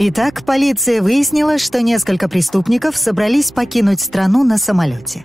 Итак, полиция выяснила, что несколько преступников собрались покинуть страну на самолете.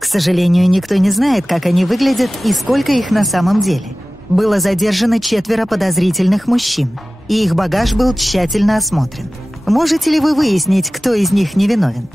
К сожалению, никто не знает, как они выглядят и сколько их на самом деле. Было задержано четверо подозрительных мужчин, и их багаж был тщательно осмотрен. Можете ли вы выяснить, кто из них невиновен?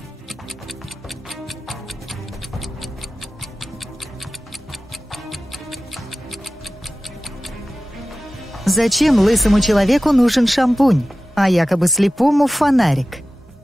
Зачем лысому человеку нужен шампунь, а якобы слепому фонарик?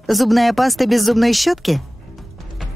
Зубная паста без зубной щетки?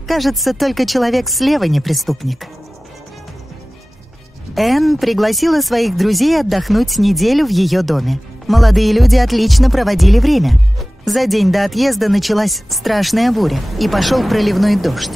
Кажется, только человек слева не преступник. Энн пригласила своих друзей отдохнуть неделю в ее доме. Молодые люди отлично проводили время. За день до отъезда началась страшная буря, и пошел проливной дождь.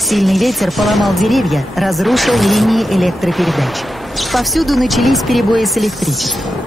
Сильный ветер поломал деревья, разрушил линии электропередач. Повсюду начались перебои с электричеством.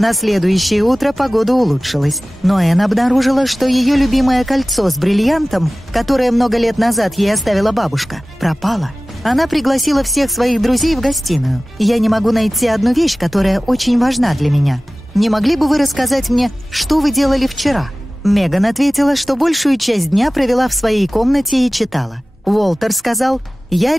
На следующее утро погода улучшилась, но Энн обнаружила, что ее любимое кольцо с бриллиантом, которое много лет назад ей оставила бабушка, пропало. Она пригласила всех своих друзей в гостиную. «Я не могу найти одну вещь, которая очень важна для меня. Не могли бы вы рассказать мне, что вы делали вчера?» Меган ответила, что большую часть дня провела в своей комнате и читала. Уолтер сказал, «Я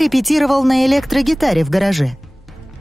репетировал на электрогитаре в гараже.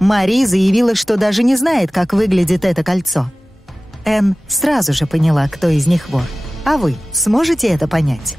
Мари заявила, что даже не знает, как выглядит это кольцо. Энн сразу же поняла, кто из них вор. А вы сможете это понять?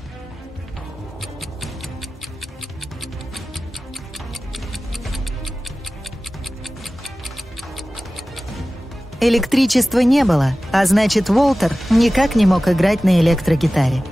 Электричества не было, а значит, Уолтер никак не мог играть на электрогитаре.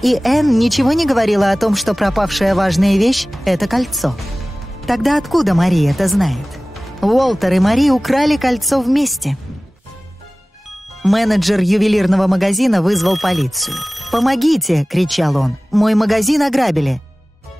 И Энн ничего не говорила о том, что пропавшая важная вещь — это кольцо. Тогда откуда Мария это знает? Уолтер и Мари украли кольцо вместе. Менеджер ювелирного магазина вызвал полицию. «Помогите!» — кричал он. «Мой магазин ограбили!»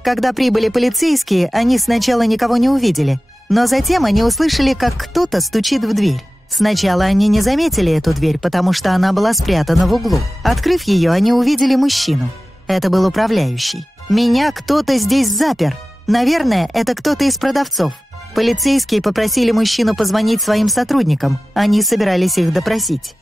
Когда прибыли полицейские, они сначала никого не увидели, но затем они услышали, как кто-то стучит в дверь. Сначала они не заметили эту дверь, потому что она была спрятана в углу. Открыв ее, они увидели мужчину. Это был управляющий. «Меня кто-то здесь запер. Наверное, это кто-то из продавцов. Полицейские попросили мужчину позвонить своим сотрудникам. Они собирались их допросить.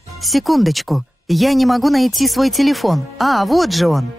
«Секундочку, я не могу найти свой телефон. А, вот же он!»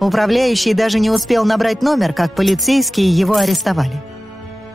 Управляющий даже не успел набрать номер, как полицейские его арестовали.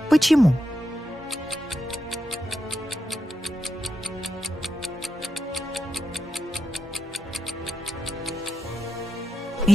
Почему?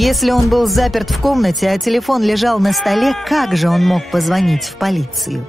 Если он был заперт в комнате, а телефон лежал на столе, как же он мог позвонить в полицию?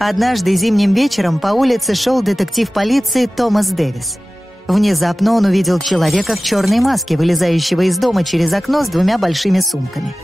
Однажды зимним вечером по улице шел детектив полиции Томас Дэвис. Внезапно он увидел человека в черной маске, вылезающего из дома через окно с двумя большими сумками.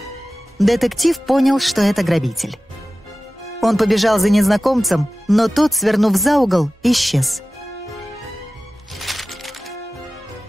Детектив понял, что это грабитель. Он побежал за незнакомцем, но тот, свернув за угол, исчез.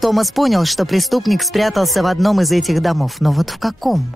Томас понял, что преступник спрятался в одном из этих домов, но вот в каком?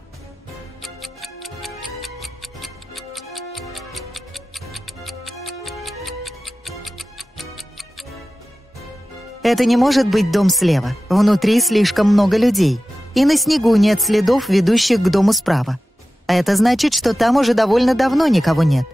Это не может быть дом слева. Внутри слишком много людей. И на снегу нет следов, ведущих к дому справа. А это значит, что там уже довольно давно никого нет.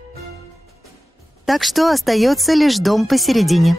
Так что остается лишь дом посередине.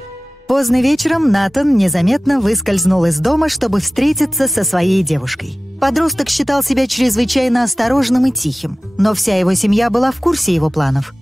Поздно вечером Натан незаметно выскользнул из дома, чтобы встретиться со своей девушкой. Подросток считал себя чрезвычайно осторожным и тихим, но вся его семья была в курсе его планов.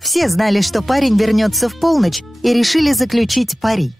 Все знали, что парень вернется в полночь, и решили заключить пари.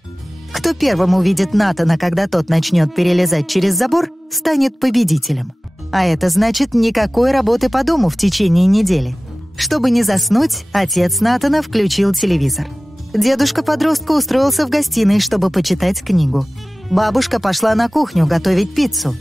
Кто первым увидит Натана, когда тот начнет перелезать через забор, станет победителем. А это значит никакой работы по дому в течение недели. Чтобы не заснуть, отец Натана включил телевизор. Дедушка подростка устроился в гостиной, чтобы почитать книгу. Бабушка пошла на кухню готовить пиццу.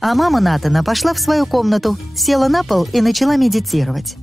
А мама Натана пошла в свою комнату, села на пол и начала медитировать.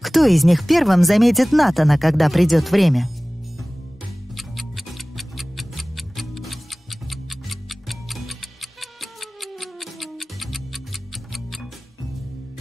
Кто из них первым заметит Натана, когда придет время?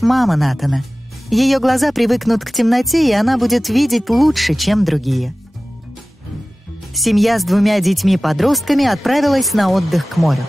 Мама Натана — ее глаза привыкнут к темноте, и она будет видеть лучше, чем другие. Семья с двумя детьми-подростками отправилась на отдых к морю.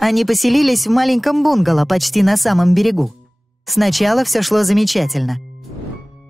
Они поселились в маленьком бунгало почти на самом берегу. Сначала все шло замечательно.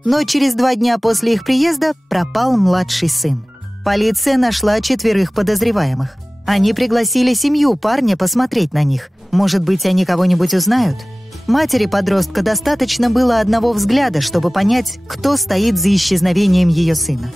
Но через два дня после их приезда пропал младший сын. Полиция нашла четверых подозреваемых. Они пригласили семью парня посмотреть на них. Может быть, они кого-нибудь узнают? Матери подростка достаточно было одного взгляда, чтобы понять, кто стоит за исчезновением ее сына.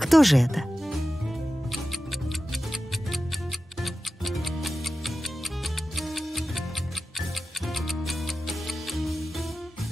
Кто же это?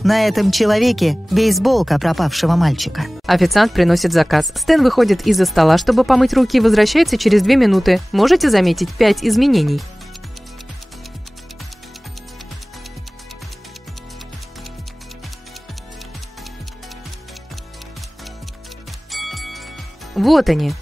На этом человеке бейсболка пропавшего мальчика. Официант приносит заказ. Стэн выходит из-за стола, чтобы помыть руки и возвращается через две минуты. Можете заметить пять изменений. Вот они.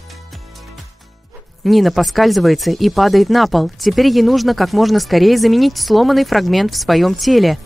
Нина поскальзывается и падает на пол. Теперь ей нужно как можно скорее заменить сломанный фрагмент в своем теле.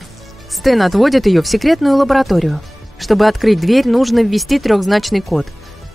Стэн отводит ее в секретную лабораторию. Чтобы открыть дверь, нужно ввести трехзначный код.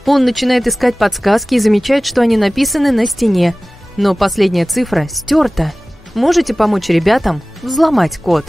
Он начинает искать подсказки и замечает, что они написаны на стене. Но последняя цифра стерта. Можете помочь ребятам взломать код?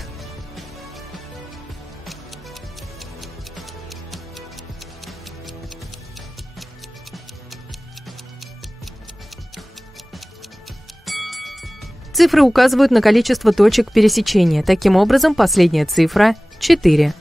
Цифры указывают на количество точек пересечения. Таким образом, последняя цифра – 4.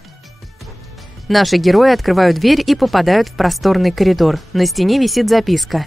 Наши герои открывают дверь и попадают в просторный коридор. На стене висит записка.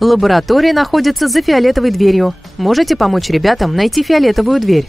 Лаборатория находится за фиолетовой дверью. Можете помочь ребятам найти фиолетовую дверь.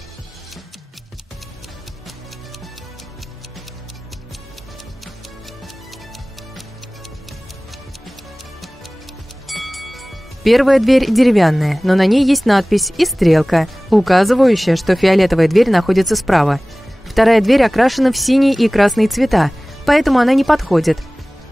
Первая дверь деревянная, но на ней есть надпись и стрелка, указывающая, что фиолетовая дверь находится справа. Вторая дверь окрашена в синий и красный цвета, поэтому она не подходит.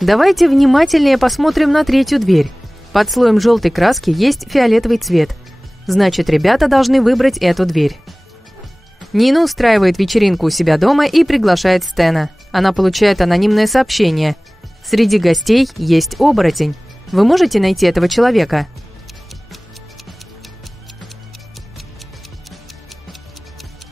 Давайте внимательнее посмотрим на третью дверь. Под слоем желтой краски есть фиолетовый цвет. Значит, ребята должны выбрать эту дверь. Нина устраивает вечеринку у себя дома и приглашает Стена. Она получает анонимное сообщение. Среди гостей есть оборотень. Вы можете найти этого человека?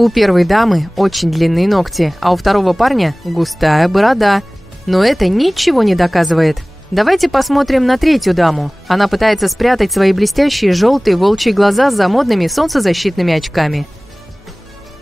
У первой дамы очень длинные ногти, а у второго парня густая борода. Но это ничего не доказывает. Давайте посмотрим на третью даму. Она пытается спрятать свои блестящие желтые волчьи глаза за модными солнцезащитными очками.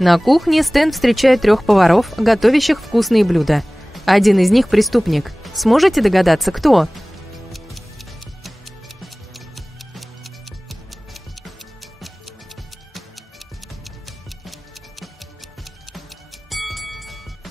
На кухне Стэн встречает трех поваров, готовящих вкусные блюда. Один из них преступник. Сможете догадаться, кто?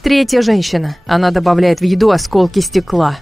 Третья женщина. Она добавляет в еду осколки стекла.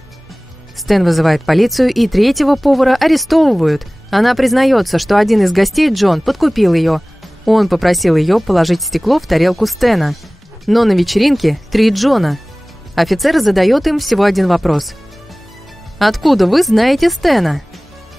Стэн вызывает полицию, и третьего повара арестовывают. Она признается, что один из гостей, Джон, подкупил ее. Он попросил ее положить стекло в тарелку Стэна. Но на вечеринке три Джона. Офицер задает им всего один вопрос. «Откуда вы знаете Стэна?»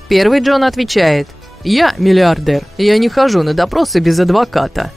Первый Джон отвечает. «Я миллиардер. Я не хожу на допросы без адвоката».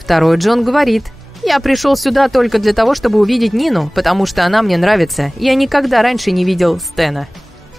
Второй Джон говорит – я пришел сюда только для того, чтобы увидеть Нину, потому что она мне нравится. Я никогда раньше не видел Стена.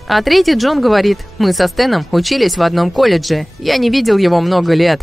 А третий Джон говорит, мы со Стеном учились в одном колледже. Я не видел его много лет.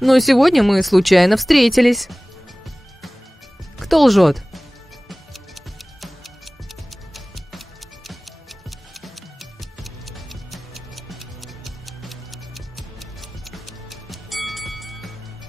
Но сегодня мы случайно встретились. Кто лжет?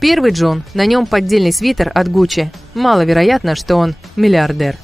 Первый Джон, на нем поддельный свитер от Гуччи. Маловероятно, что он миллиардер.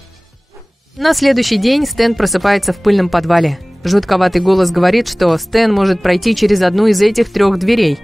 На следующий день Стэн просыпается в пыльном подвале. Жутковатый голос говорит, что Стэн может пройти через одну из этих трех дверей.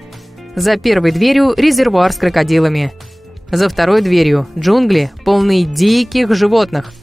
За первой дверью резервуар с крокодилами. За второй дверью джунгли, полные диких животных.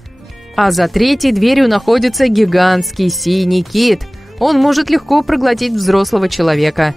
А за третьей дверью находится гигантский синий кит. Он может легко проглотить взрослого человека.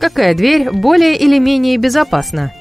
Какая дверь более или менее безопасна?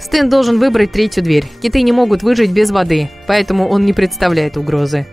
Стэн должен выбрать третью дверь. Киты не могут выжить без воды, поэтому он не представляет угрозы.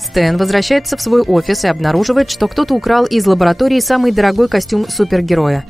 Стэн возвращается в свой офис и обнаруживает, что кто-то украл из лаборатории самый дорогой костюм супергероя.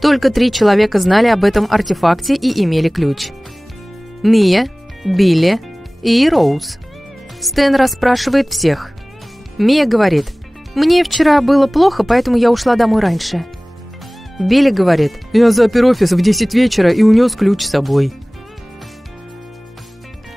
Только три человека знали об этом артефакте и имели ключ. Мия, Билли и Роуз. Стэн расспрашивает всех. Мия говорит, Мне вчера было плохо, поэтому я ушла домой раньше. Билли говорит, Я запер офис в 10 вечера и унес ключ с собой.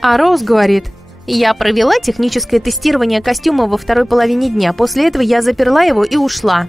а Роуз говорит, Я провела техническое тестирование костюма во второй половине дня. После этого я заперла его и ушла.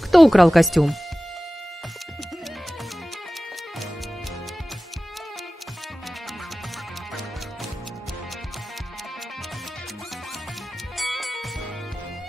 кто украл костюм?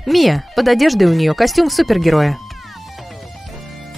Мия, под одеждой у нее костюм супергероя.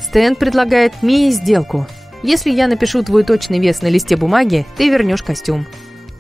Стэн предлагает Мии сделку. Если я напишу твой точный вес на листе бумаги, ты вернешь костюм.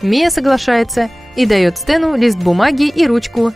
Мия соглашается и дает Стэну лист бумаги и ручку.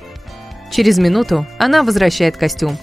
Через минуту она возвращает костюм.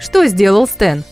Что сделал Стэн?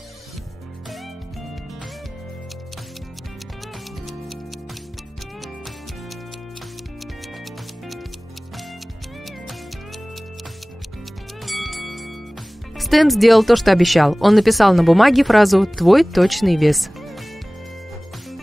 Сделал то, что обещал. Он написал на бумаге фразу «Твой точный вес».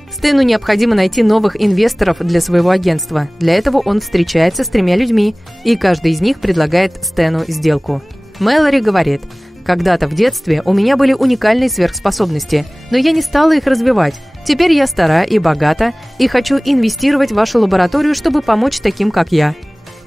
Стэну необходимо найти новых инвесторов для своего агентства. Для этого он встречается с тремя людьми, и каждый из них предлагает Стэну сделку. Мэлори говорит, «Когда-то в детстве у меня были уникальные сверхспособности, но я не стала их развивать. Теперь я стара и богата, и хочу инвестировать в вашу лабораторию, чтобы помочь таким, как я».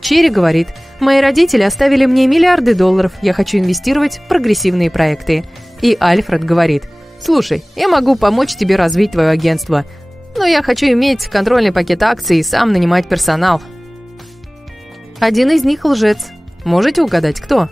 Черри говорит, «Мои родители оставили мне миллиарды долларов, я хочу инвестировать в прогрессивные проекты». И Альфред говорит, «Слушай, я могу помочь тебе развить твое агентство, но я хочу иметь контрольный пакет акций и сам нанимать персонал». Один из них лжец. Можете угадать, кто?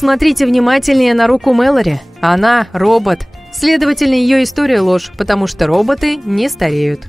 Посмотрите внимательнее на руку Мэлори. Она робот. Следовательно, ее история ложь, потому что роботы не стареют.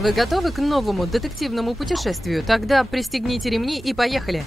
Вы готовы к новому детективному путешествию? Тогда пристегните ремни и поехали.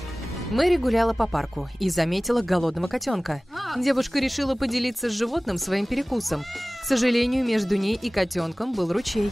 Мэри гуляла по парку и заметила голодного котенка. Девушка решила поделиться с животным своим перекусом. К сожалению, между ней и котенком был ручей.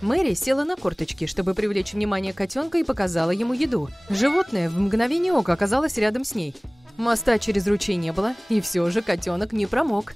Мэри села на корточки, чтобы привлечь внимание котенка и показала ему еду. Животное в мгновение ока оказалось рядом с ней. Моста через ручей не было, и все же котенок не промок.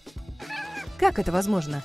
Как это возможно?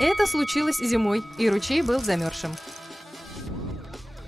Это случилось зимой, и ручей был замерзшим.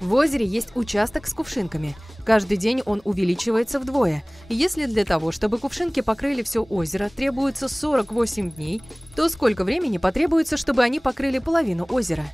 В озере есть участок с кувшинками. Каждый день он увеличивается вдвое. Если для того, чтобы кувшинки покрыли все озеро, требуется 48 дней, то сколько времени потребуется, чтобы они покрыли половину озера?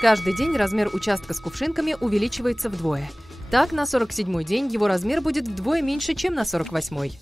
Каждый день размер участка с кувшинками увеличивается вдвое. Так, на 47-й день его размер будет вдвое меньше, чем на 48-й.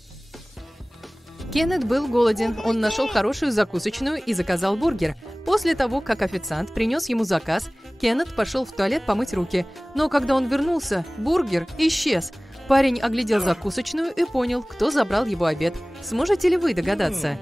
Кеннет был голоден. Он нашел хорошую закусочную и заказал бургер. После того, как официант принес ему заказ, Кеннет пошел в туалет помыть руки. Но когда он вернулся, бургер исчез. Парень оглядел закусочную и понял, кто забрал его обед. Сможете ли вы догадаться?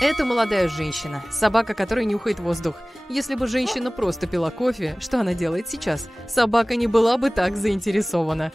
Это молодая женщина, собака которой нюхает воздух. Если бы женщина просто пила кофе, что она делает сейчас? Собака не была бы так заинтересована.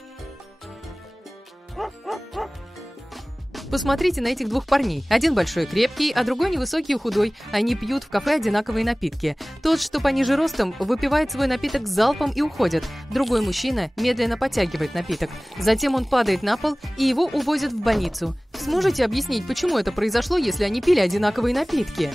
Посмотрите на этих двух парней. Один большой крепкий, а другой невысокий и худой. Они пьют в кафе одинаковые напитки. Тот, что пониже ростом, выпивает свой напиток залпом и уходит. Другой мужчина медленно подтягивает напиток. Затем он падает на пол, и его увозят в больницу. Сможете объяснить, почему это произошло, если они пили одинаковые напитки?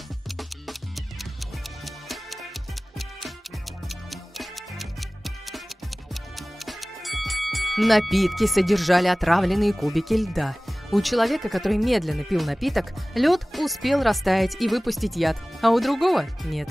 Напитки содержали отравленные кубики льда. У человека, который медленно пил напиток, лед успел растаять и выпустить яд, а у другого нет.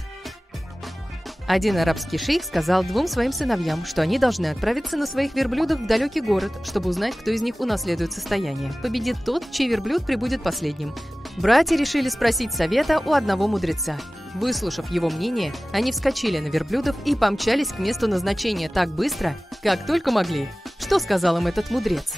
Один арабский шейх сказал двум своим сыновьям, что они должны отправиться на своих верблюдах в далекий город, чтобы узнать, кто из них унаследует состояние. Победит тот, чей верблюд прибудет последним. Братья решили спросить совета у одного мудреца. Выслушав его мнение, они вскочили на верблюдов и помчались к месту назначения так быстро, как только могли. Что сказал им этот мудрец?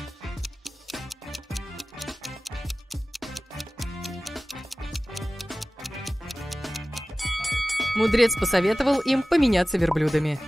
Мудрец посоветовал им поменяться верблюдами.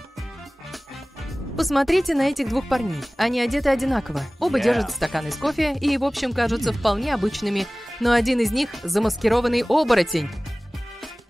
Посмотрите на этих двух парней. Они одеты одинаково. Оба держат стаканы с кофе и, в общем, кажутся вполне обычными. Но один из них замаскированный оборотень.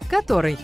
Который?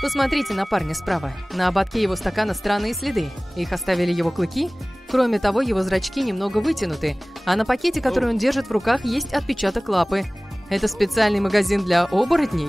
Посмотрите на парня справа. На ободке его стакана странные следы. Их оставили его клыки. Кроме того, его зрачки немного вытянуты, а на пакете, который он держит в руках, есть отпечаток лапы. Это специальный магазин для оборотней?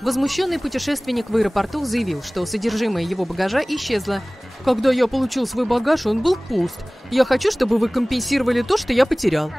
Возмущенный путешественник в аэропорту заявил, что содержимое его багажа исчезло. Когда я получил свой багаж, он был пуст. Я хочу, чтобы вы компенсировали то, что я потерял.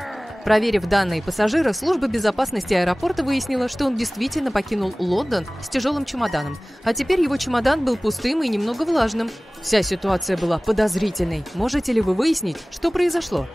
Проверив данные пассажира, служба безопасности аэропорта выяснила, что он действительно покинул Лондон с тяжелым чемоданом, а теперь его чемодан был пустым и немного влажным. Вся ситуация была подозрительной. Можете ли вы выяснить, что произошло?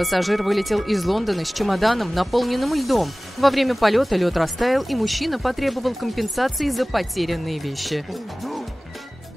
Пассажир вылетел из Лондона с чемоданом, наполненным льдом. Во время полета лед растаял, и мужчина потребовал компенсации за потерянные вещи.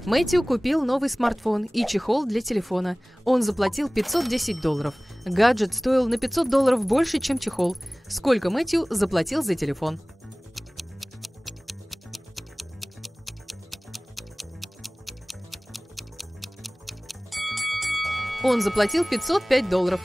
Мэтью купил новый смартфон и чехол для телефона. Он заплатил 510 долларов. Гаджет стоил на 500 долларов больше, чем чехол. Сколько Мэтью заплатил за телефон? Он заплатил 505 долларов.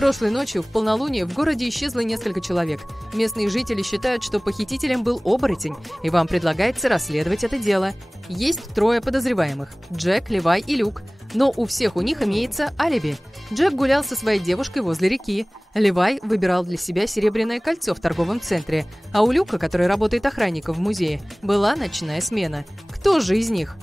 Прошлой ночью в полнолуние в городе исчезло несколько человек. Местные жители считают, что похитителем был оборотень, и вам предлагается расследовать это дело. Есть трое подозреваемых – Джек, Левай и Люк. Но у всех у них имеется алиби. Джек гулял со своей девушкой возле реки. Левай выбирал для себя серебряное кольцо в торговом центре. А у Люка, который работает охранником в музее, была ночная смена. Кто же из них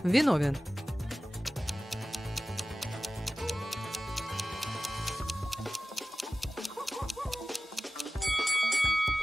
виновен?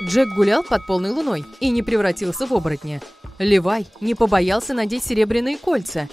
Джек гулял под полной луной и не превратился в оборотня. Левай не побоялся надеть серебряные кольца.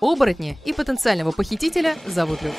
Оборотня и потенциального похитителя зовут Люк.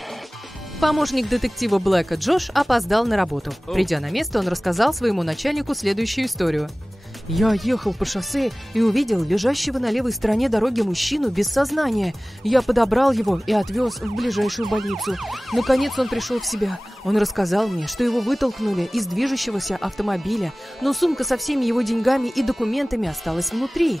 Помощник детектива Блэка Джош опоздал на работу. Придя на место, он рассказал своему начальнику следующую историю – я ехал по шоссе и увидел лежащего на левой стороне дороги мужчину без сознания. Я подобрал его и отвез в ближайшую больницу. Наконец он пришел в себя. Он рассказал мне, что его вытолкнули из движущегося автомобиля, но сумка со всеми его деньгами и документами осталась внутри.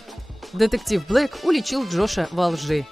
Детектив Блэк уличил Джоша во лжи.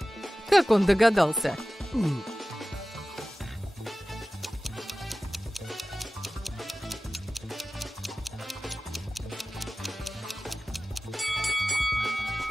Как он догадался?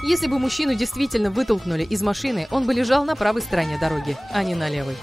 Если бы мужчину действительно вытолкнули из машины, он бы лежал на правой стороне дороги, а не на левой.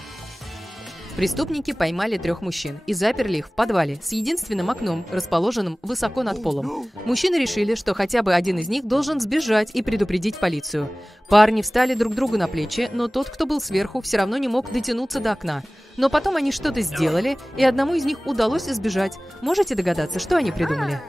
Преступники поймали трех мужчин и заперли их в подвале с единственным окном, расположенным высоко над полом. Мужчины решили, что хотя бы один из них должен сбежать и предупредить полицию. Парни встали друг другу на плечи, но тот, кто был сверху, все равно не мог дотянуться до окна. Но потом они что-то сделали, и одному из них удалось сбежать. Можете догадаться, что они придумали?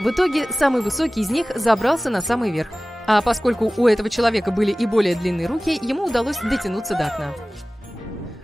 В итоге самый высокий из них забрался на самый верх. А поскольку у этого человека были и более длинные руки, ему удалось дотянуться до окна.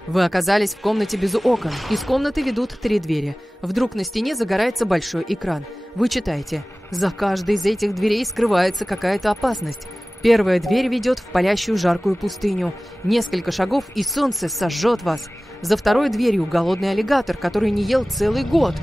Вы оказались в комнате без окон. Из комнаты ведут три двери. Вдруг на стене загорается большой экран. Вы читаете. За каждой из этих дверей скрывается какая-то опасность. Первая дверь ведет в палящую жаркую пустыню. Несколько шагов, и солнце сожжет вас. За второй дверью голодный аллигатор, который не ел целый год.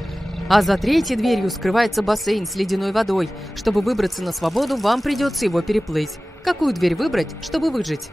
А за третьей дверью скрывается бассейн с ледяной водой. Чтобы выбраться на свободу, вам придется его переплыть. Какую дверь выбрать, чтобы выжить?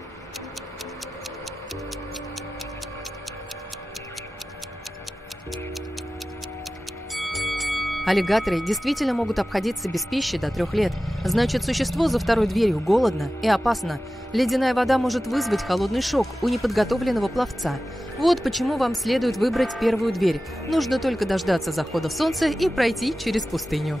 Аллигаторы действительно могут обходиться без пищи до трех лет. Значит, существо за второй дверью голодно и опасно. Ледяная вода может вызвать холодный шок у неподготовленного пловца. Вот почему вам следует выбрать первую дверь. Нужно только дождаться захода солнца и пройти через пустыню.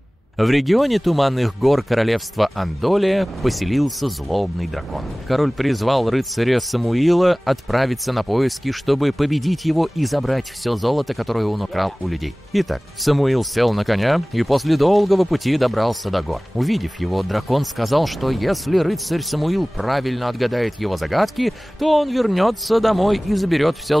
В регионе Туманных гор королевства Андолия поселился злобный дракон. Король призвал рыцаря Самуила отправиться на поиски, чтобы победить его и забрать все золото, которое он украл у людей. Итак, Самуил сел на коня и после долгого пути добрался до гор. Увидев его, дракон сказал, что если рыцарь Самуил правильно отгадает его загадки, то он вернется домой и заберет все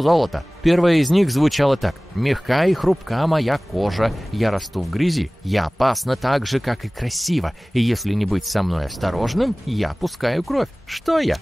золото. Первая из них звучала так. «Мягка и хрупка моя кожа, я расту в грязи, я опасна так же, как и красиво, и если не быть со мной осторожным, я пускаю кровь. Что я?»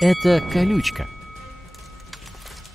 Это колючка.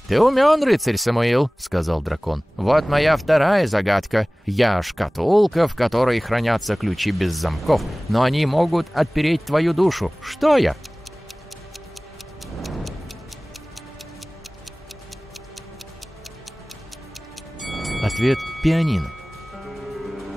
«Ты умен, рыцарь Самуил», — сказал дракон. «Вот моя вторая загадка. Я шкатулка, в которой хранятся ключи без замков, но они могут отпереть твою душу. Что я?» Ответ — пианино.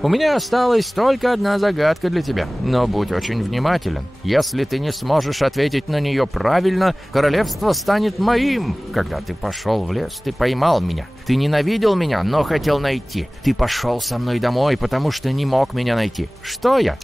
У меня осталась только одна загадка для тебя, но будь очень внимателен. Если ты не сможешь ответить на нее правильно, королевство станет моим. Когда ты пошел в лес, ты поймал меня. Ты ненавидел меня, но хотел найти. Ты пошел со мной домой, потому что не мог меня найти. Что я?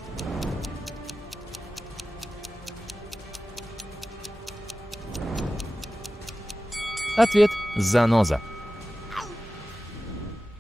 Ответ – заноза.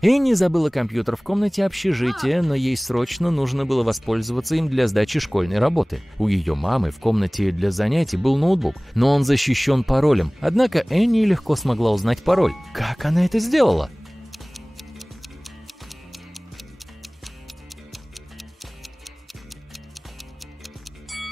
Энни забыла компьютер в комнате общежития, но ей срочно нужно было воспользоваться им для сдачи школьной работы. У ее мамы в комнате для занятий был ноутбук, но он защищен паролем. Однако Энни легко смогла узнать пароль. Как она это сделала?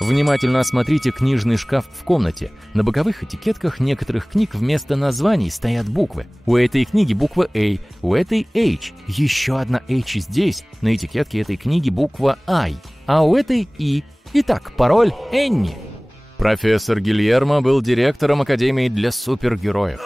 Внимательно осмотрите книжный шкаф в комнате. На боковых этикетках некоторых книг вместо названий стоят буквы. У этой книги буква A, у этой H. Еще одна H здесь. На этикетке этой книги буква I, а у этой I. Итак, пароль Энни. Профессор Гильермо был директором Академии для супергероев.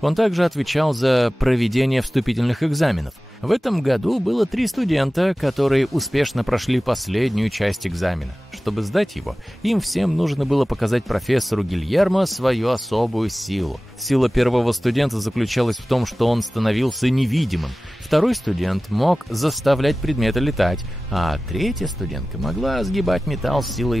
Он также отвечал за проведение вступительных экзаменов. В этом году было три студента, которые успешно прошли последнюю часть экзамена. Чтобы сдать его, им всем нужно было показать профессору Гильермо свою особую силу. Сила первого студента заключалась в том, что он становился невидимым. Второй студент мог заставлять предметы летать, а третья студентка могла сгибать металл с силой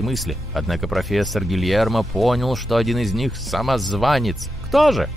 мысли. Однако профессор Гильермо понял, что один из них самозванец. Кто же?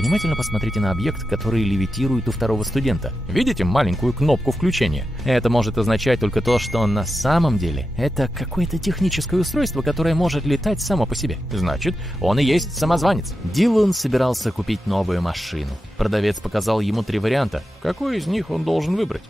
Внимательно посмотрите на объект, который левитирует у второго студента. Видите маленькую кнопку включения? Это может означать только то, что на самом деле это какое-то техническое устройство, которое может летать само по себе. Значит, он и есть самозванец. Дилан собирался купить новую машину. Продавец показал ему три варианта. Какой из них он должен выбрать?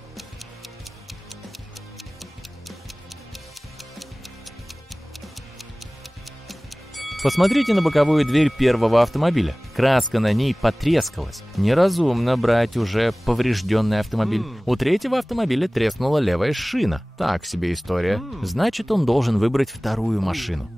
Посмотрите на боковую дверь первого автомобиля. Краска на ней потрескалась. Неразумно брать уже поврежденный автомобиль. У третьего автомобиля треснула левая шина. Так себе история. Значит, он должен выбрать вторую машину.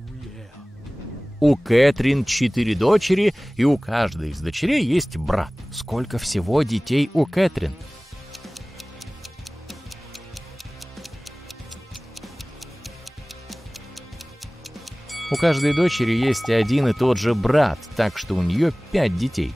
У Кэтрин четыре дочери, и у каждой из дочерей есть брат. Сколько всего детей у Кэтрин? У каждой дочери есть один и тот же брат, так что у нее пять детей.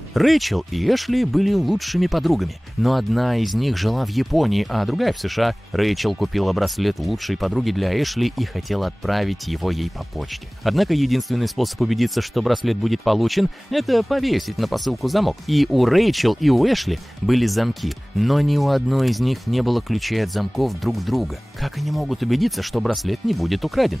Рэйчел и Эшли были лучшими подругами, но одна из них жила в Японии, а другая в США. Рэйчел купила браслет лучшей подруги для Эшли и хотела отправить его ей по почте. Однако единственный способ убедиться, что браслет будет получен, это повесить на посылку замок. И у Рэйчел, и у Эшли были замки, но ни у одной из них не было ключей от замков друг друга. Как они могут убедиться, что браслет не будет украден?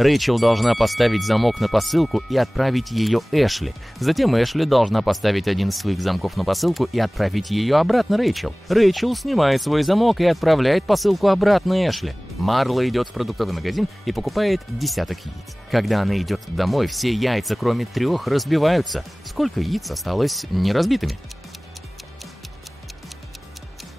Рэйчел должна поставить замок на посылку и отправить ее Эшли. Затем Эшли должна поставить один из своих замков на посылку и отправить ее обратно Рэйчел. Рэйчел снимает свой замок и отправляет посылку обратно Эшли. Марла идет в продуктовый магазин и покупает десяток яиц. Когда она идет домой, все яйца, кроме трех, разбиваются. Сколько яиц осталось неразбитыми?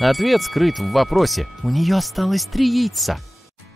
Ответ скрыт в вопросе. У нее осталось три яйца.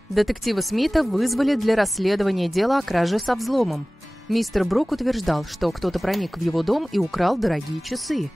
Детектива Смита вызвали для расследования дела о краже со взломом. Мистер Брук утверждал, что кто-то проник в его дом и украл дорогие часы.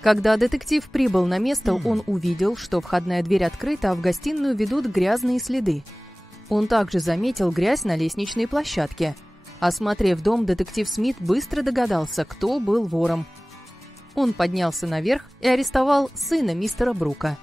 Когда детектив прибыл на место, он увидел, что входная дверь открыта, а в гостиную ведут грязные следы. Он также заметил грязь на лестничной площадке. Осмотрев дом, детектив Смит быстро догадался, кто был вором. Он поднялся наверх и арестовал сына мистера Брука.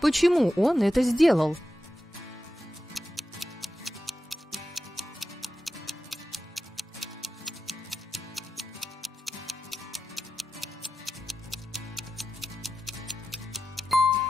Почему он это сделал?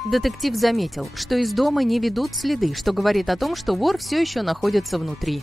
Детектив заметил, что из дома не ведут следы, что говорит о том, что вор все еще находится внутри.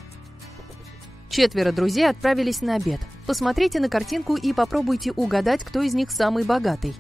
Четверо друзей отправились на обед. Посмотрите на картинку и попробуйте угадать, кто из них самый богатый.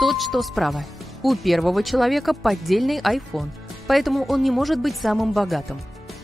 Тот, что справа. У первого человека поддельный iPhone, поэтому он не может быть самым богатым.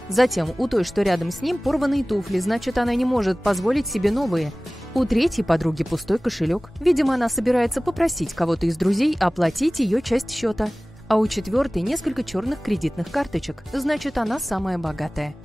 Затем у той, что рядом с ним, порванные туфли, значит, она не может позволить себе новые. У третьей подруги пустой кошелек. Видимо, она собирается попросить кого-то из друзей оплатить ее часть счета. А у четвертой несколько черных кредитных карточек. Значит, она самая богатая.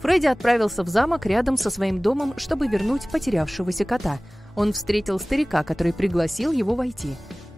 Фредди отправился в замок рядом со своим домом, чтобы вернуть потерявшегося кота. Он встретил старика, который пригласил его войти.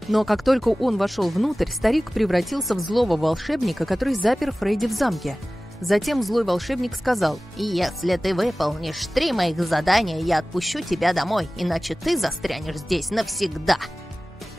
Но как только он вошел внутрь, старик превратился в злого волшебника, который запер Фредди в замке – Затем злой волшебник сказал, «Если ты выполнишь три моих задания, я отпущу тебя домой, иначе ты застрянешь здесь навсегда».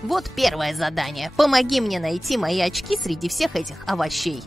Вот первое задание. Помоги мне найти мои очки среди всех этих овощей.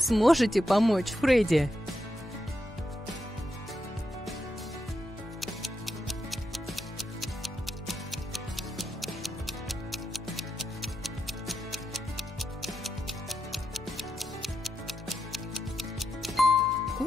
Сможете помочь, Фредди?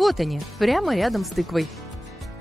Вот они, прямо рядом с тыквой.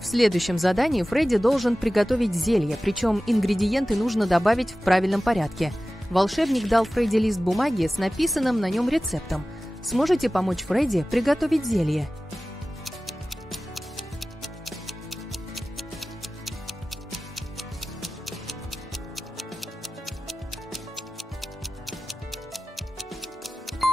В следующем задании Фредди должен приготовить зелье, причем ингредиенты нужно добавить в правильном порядке. Волшебник дал Фредди лист бумаги с написанным на нем рецептом. Сможете помочь Фредди приготовить зелье?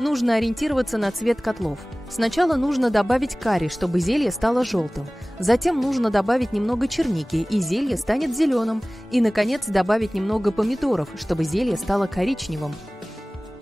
Нужно ориентироваться на цвет котлов. Сначала нужно добавить карри, чтобы зелье стало желтым. Затем нужно добавить немного черники, и зелье станет зеленым. И, наконец, добавить немного помидоров, чтобы зелье стало коричневым.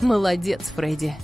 Молодец, Фредди.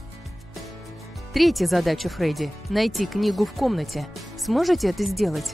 Третья задача Фредди – найти книгу в комнате. Сможете это сделать?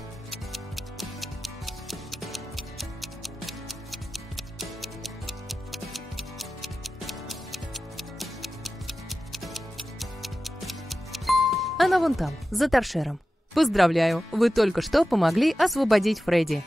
Вон там, за торшером. Поздравляю, вы только что помогли освободить Фредди.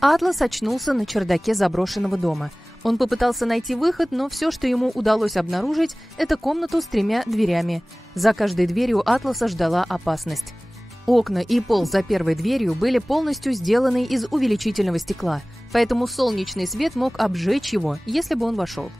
Атлас очнулся на чердаке заброшенного дома. Он попытался найти выход, но все, что ему удалось обнаружить, это комнату с тремя дверями. За каждой дверью Атласа ждала опасность. Окна и пол за первой дверью были полностью сделаны из увеличительного стекла, поэтому солнечный свет мог обжечь его, если бы он вошел.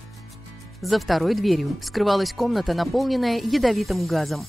За второй дверью скрывалась комната, наполненная ядовитым газом.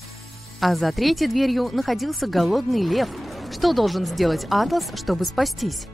А за третьей дверью находился голодный лев. Что должен сделать Атлас, чтобы спастись?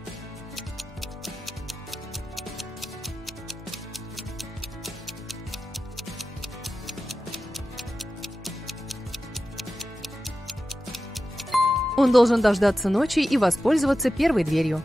Он должен дождаться ночи и воспользоваться первой дверью.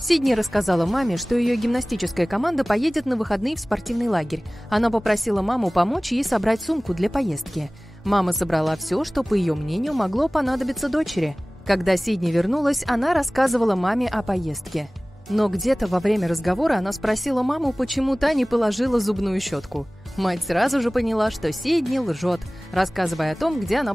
Сидни рассказала маме, что ее гимнастическая команда поедет на выходные в спортивный лагерь. Она попросила маму помочь ей собрать сумку для поездки – Мама собрала все, что, по ее мнению, могло понадобиться дочери. Когда Сидни вернулась, она рассказывала маме о поездке. Но где-то во время разговора она спросила маму, почему та не положила зубную щетку. Мать сразу же поняла, что Сидни лжет, рассказывая о том, где она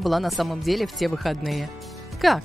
была на самом деле в те выходные. Как?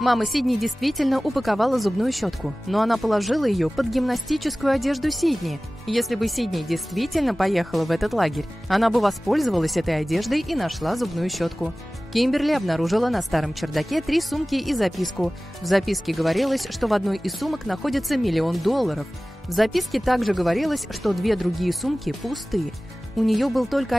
Мама Сидни действительно упаковала зубную щетку, но она положила ее под гимнастическую одежду Сидни. Если бы Сидни действительно поехала в этот лагерь, она бы воспользовалась этой одеждой и нашла зубную щетку. Кимберли обнаружила на старом чердаке три сумки и записку. В записке говорилось, что в одной из сумок находится миллион долларов. В записке также говорилось, что две другие сумки пустые. У нее был только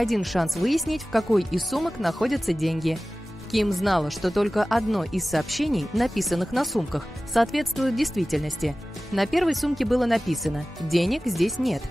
один шанс выяснить, в какой из сумок находятся деньги. Ким знала, что только одно из сообщений, написанных на сумках, соответствует действительности. На первой сумке было написано «Денег здесь нет».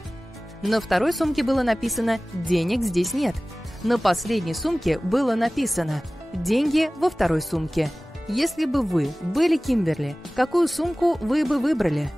На второй сумке было написано «Денег здесь нет». На последней сумке было написано «Деньги во второй сумке». Если бы вы были Кимберли, какую сумку вы бы выбрали?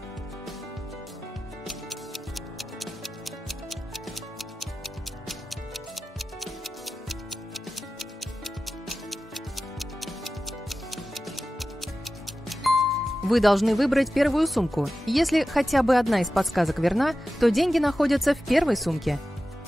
Вы должны выбрать первую сумку. Если хотя бы одна из подсказок верна, то деньги находятся в первой сумке.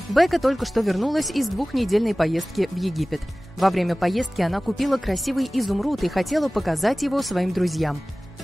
Бека только что вернулась из двухнедельной поездки в Египет. Во время поездки она купила красивый изумруд и хотела показать его своим друзьям.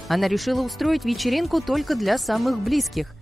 Она решила устроить вечеринку только для самых близких.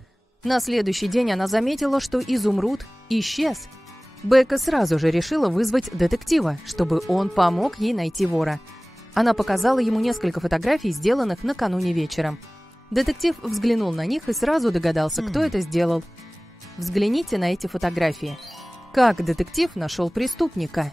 На следующий день она заметила, что изумруд исчез. Бека сразу же решила вызвать детектива, чтобы он помог ей найти вора. Она показала ему несколько фотографий, сделанных накануне вечером. Детектив взглянул на них и сразу догадался, кто это сделал. Взгляните на эти фотографии. Как детектив нашел преступника?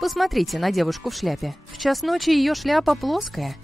Посмотрите на девушку в шляпе. В час ночи ее шляпа плоская.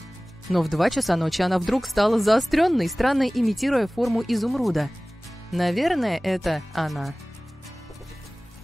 Но в два часа ночи она вдруг стала заостренной, странно имитируя форму изумруда. Наверное, это она.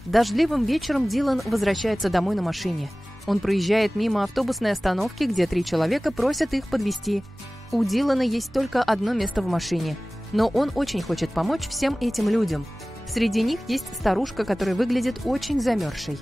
Дождливым вечером Дилан возвращается домой на машине. Он проезжает мимо автобусной остановки, где три человека просят их подвести. У Дилана есть только одно место в машине, но он очень хочет помочь всем этим людям. Среди них есть старушка, которая выглядит очень замерзшей.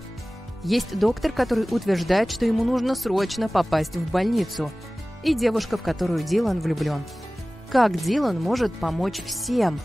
Есть доктор, который утверждает, что ему нужно срочно попасть в больницу. И девушка, в которую Дилан влюблен. Как Дилан может помочь всем?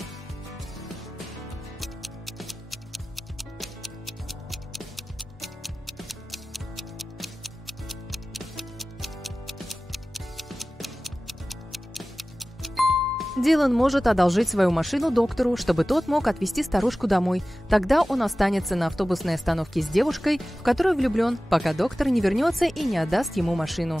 Дилан может одолжить свою машину доктору, чтобы тот мог отвезти старушку домой. Тогда он останется на автобусной остановке с девушкой, в которую влюблен, пока доктор не вернется и не отдаст ему машину.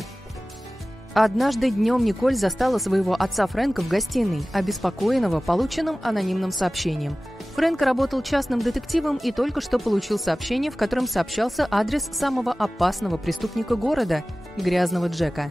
Однажды днем Николь застала своего отца Фрэнка в гостиной, обеспокоенного полученным анонимным сообщением. Фрэнк работал частным детективом и только что получил сообщение, в котором сообщался адрес самого опасного преступника города – Грязного Джека.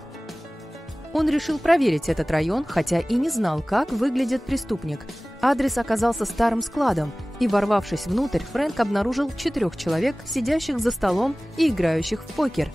Он решил проверить этот район, хотя и не знал, как выглядит преступник. Адрес оказался старым складом, и, ворвавшись внутрь, Фрэнк обнаружил четырех человек, сидящих за столом и играющих в покер.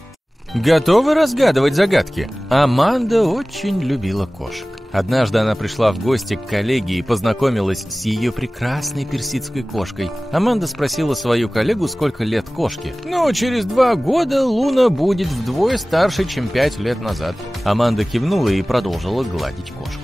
Готовы разгадывать загадки? Аманда очень любила кошек. Однажды она пришла в гости к коллеге и познакомилась с ее прекрасной персидской кошкой. Аманда спросила свою коллегу, сколько лет кошке. «Ну, через два года Луна будет вдвое старше, чем пять лет назад». Аманда кивнула и продолжила гладить кошку.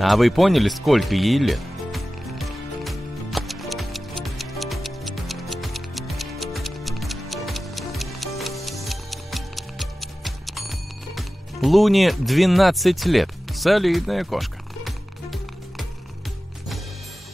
«А вы поняли, сколько ей лет?» Луне 12 лет. Солидная кошка.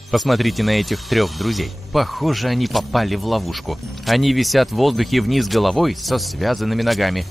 Посмотрите на этих трех друзей. Похоже, они попали в ловушку. Они висят в воздухе вниз головой со связанными ногами.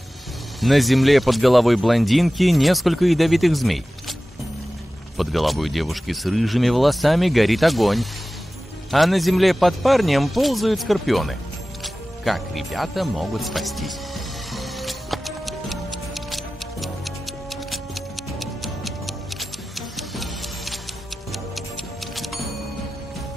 На земле под головой блондинки несколько ядовитых змей. Под головой девушки с рыжими волосами горит огонь. А на земле под парнем ползают скорпионы. Как ребята могут спастись?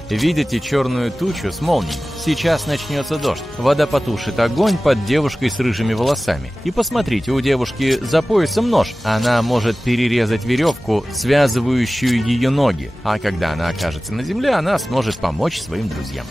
Видите черную тучу с молнией? Сейчас начнется дождь. Вода потушит огонь под девушкой с рыжими волосами. И посмотрите, у девушки за поясом нож. Она может перерезать веревку, связывающую ее ноги. А когда она окажется на земле, она сможет помочь своим друзьям.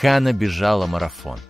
Хана бежала марафон.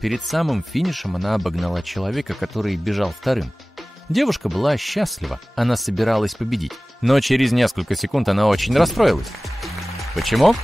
Перед самым финишем она обогнала человека, который бежал вторым. Девушка была счастлива, она собиралась победить. Но через несколько секунд она очень расстроилась. Почему?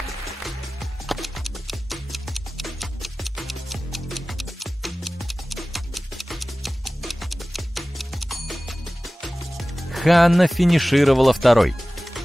Ханна финишировала второй.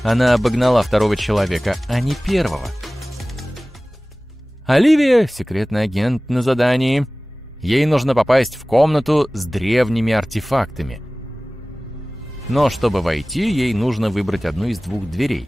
Она обогнала второго человека, а не первого. Оливия — секретный агент на задании. Ей нужно попасть в комнату с древними артефактами. Но чтобы войти, ей нужно выбрать одну из двух дверей.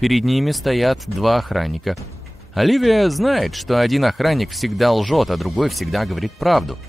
Перед ними стоят два охранника. Оливия знает, что один охранник всегда лжет, а другой всегда говорит правду —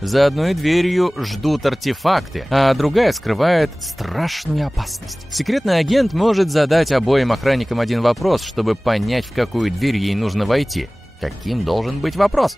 за одной дверью ждут артефакты, а другая скрывает страшную опасность. Секретный агент может задать обоим охранникам один вопрос, чтобы понять, в какую дверь ей нужно войти. Каким должен быть вопрос?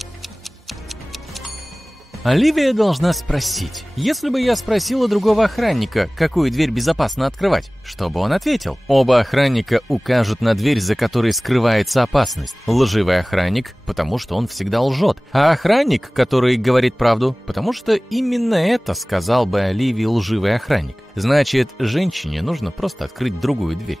Оливия должна спросить. Если бы я спросила другого охранника, какую дверь безопасно открывать, что бы он ответил? Оба охранника укажут на дверь, за которой скрывается опасность. Лживый охранник, потому что он всегда лжет. А охранник, который говорит правду, потому что именно это сказал бы Оливии лживый охранник. Значит, женщине нужно просто открыть другую дверь.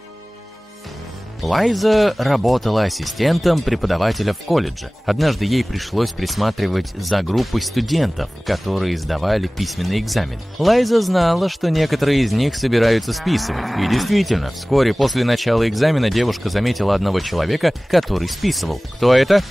Лайза работала ассистентом преподавателя в колледже. Однажды ей пришлось присматривать за группой студентов, которые сдавали письменный экзамен. Лайза знала, что некоторые из них собираются списывать. И действительно, вскоре после начала экзамена девушка заметила одного человека, который списывал. Кто это?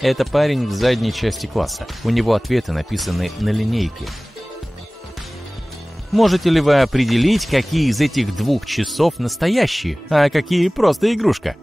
Это парень в задней части класса. У него ответы написаны на линейке. Можете ли вы определить, какие из этих двух часов настоящие, а какие просто игрушка?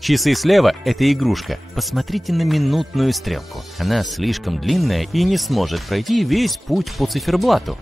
Часы слева — это игрушка. Посмотрите на минутную стрелку. Она слишком длинная и не сможет пройти весь путь по циферблату.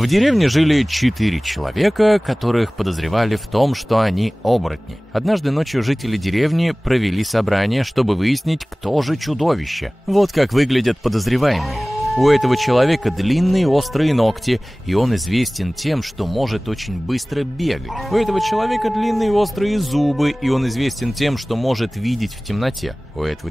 В деревне жили четыре человека, которых подозревали в том, что они оборотни. Однажды ночью жители деревни провели собрание, чтобы выяснить, кто же чудовище. Вот как выглядят подозреваемые. У этого человека длинные острые ногти, и он известен тем, что может очень быстро бегать. У этого человека длинные острые зубы, и он известен тем, что может видеть в темноте. У этого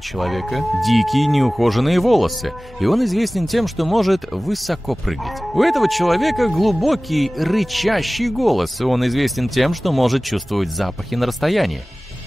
человека дикие неухоженные волосы, и он известен тем, что может высоко прыгать. У этого человека глубокий рычащий голос, и он известен тем, что может чувствовать запахи на расстоянии.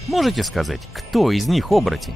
Можете сказать, кто из них оборотень?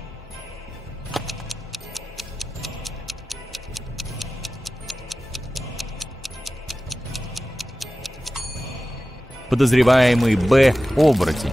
Подозреваемый Б – оборотень.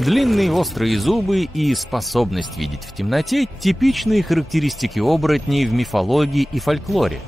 Длинные острые зубы и способность видеть в темноте – типичные характеристики оборотней в мифологии и фольклоре.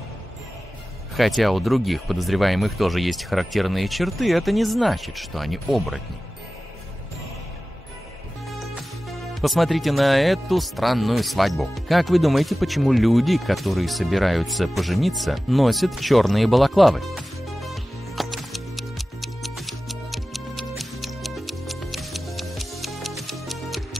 Хотя у других подозреваемых тоже есть характерные черты, это не значит, что они оборотни. Посмотрите на эту странную свадьбу. Как вы думаете, почему люди, которые собираются пожениться, носят черные балаклавы?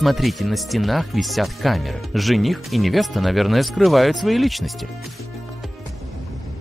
Смотрите, на стенах висят камеры. Жених и невеста, наверное, скрывают свои личности.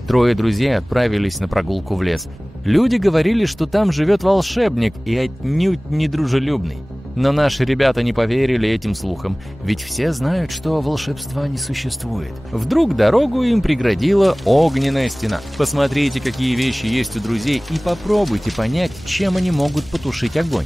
Трое друзей отправились на прогулку в лес. Люди говорили, что там живет волшебник и отнюдь не дружелюбный. Но наши ребята не поверили этим слухам, ведь все знают, что волшебства не существует. Вдруг дорогу им преградила огненная стена. Посмотрите, какие вещи есть у друзей, и попробуйте понять, чем они могут потушить огонь.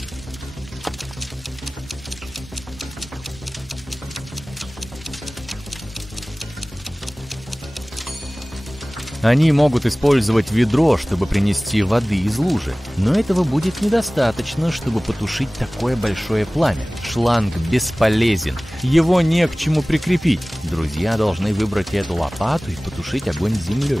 Они могут использовать ведро, чтобы принести воды из лужи, но этого будет недостаточно, чтобы потушить такое большое пламя. Шланг бесполезен, его не к чему прикрепить. Друзья должны выбрать эту лопату и потушить огонь землей.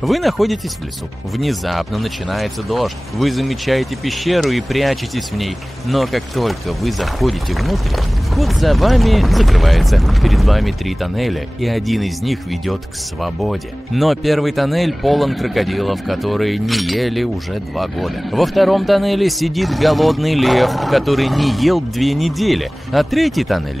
Вы находитесь в лесу. Внезапно начинается дождь. Вы замечаете пещеру и прячетесь в ней. Но как только вы заходите внутрь, Вход за вами закрывается. Перед вами три тоннеля, и один из них ведет к свободе. Но первый тоннель полон крокодилов, которые не ели уже два года. Во втором тоннеле сидит голодный лев, который не ел две недели. А третий тоннель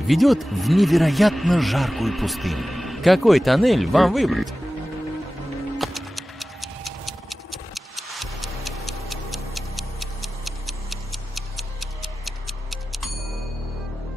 ведет в невероятно жаркую пустыню. Какой тоннель вам выбрать?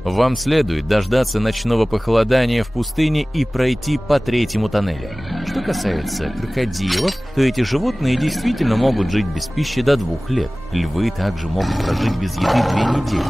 Вам следует дождаться ночного похолодания в пустыне и пройти по третьему тоннелю. Что касается крокодилов, то эти животные действительно могут жить без пищи до двух лет. Львы также могут прожить без еды две недели.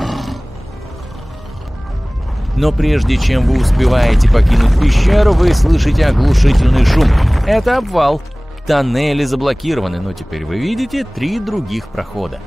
Но прежде чем вы успеваете покинуть пещеру, вы слышите оглушительный шум. Это обвал. Тоннели заблокированы, но теперь вы видите три других прохода.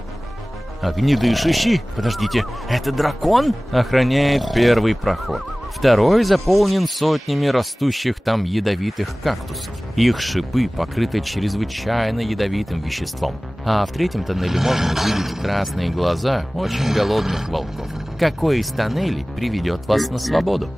Огнедышащий, подождите, это дракон? Охраняет первый проход. Второй заполнен сотнями растущих там ядовитых кактусов. Их шипы покрыты чрезвычайно ядовитым веществом. А в третьем тоннеле можно увидеть красные глаза очень голодных волков. Какой из тоннелей приведет вас на свободу?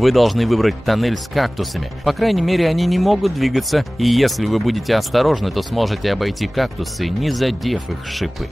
Вы должны выбрать тоннель с кактусами. По крайней мере, они не могут двигаться, и если вы будете осторожны, то сможете обойти кактусы, не задев их шипы.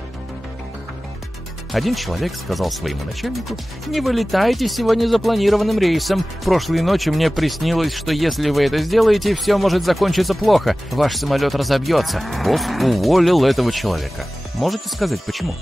Один человек сказал своему начальнику, «Не вылетайте сегодня запланированным рейсом. Прошлой ночью мне приснилось, что если вы это сделаете, все может закончиться плохо. Ваш самолет разобьется». Босс уволил этого человека. Можете сказать, почему?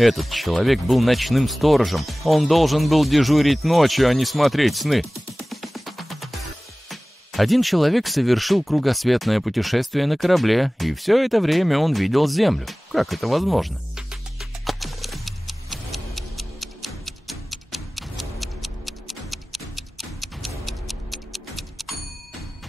Этот человек был ночным сторожем. Он должен был дежурить ночью, а не смотреть сны. Один человек совершил кругосветное путешествие на корабле, и все это время он видел Землю. Как это возможно?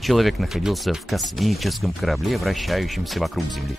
Человек находился в космическом корабле, вращающемся вокруг Земли.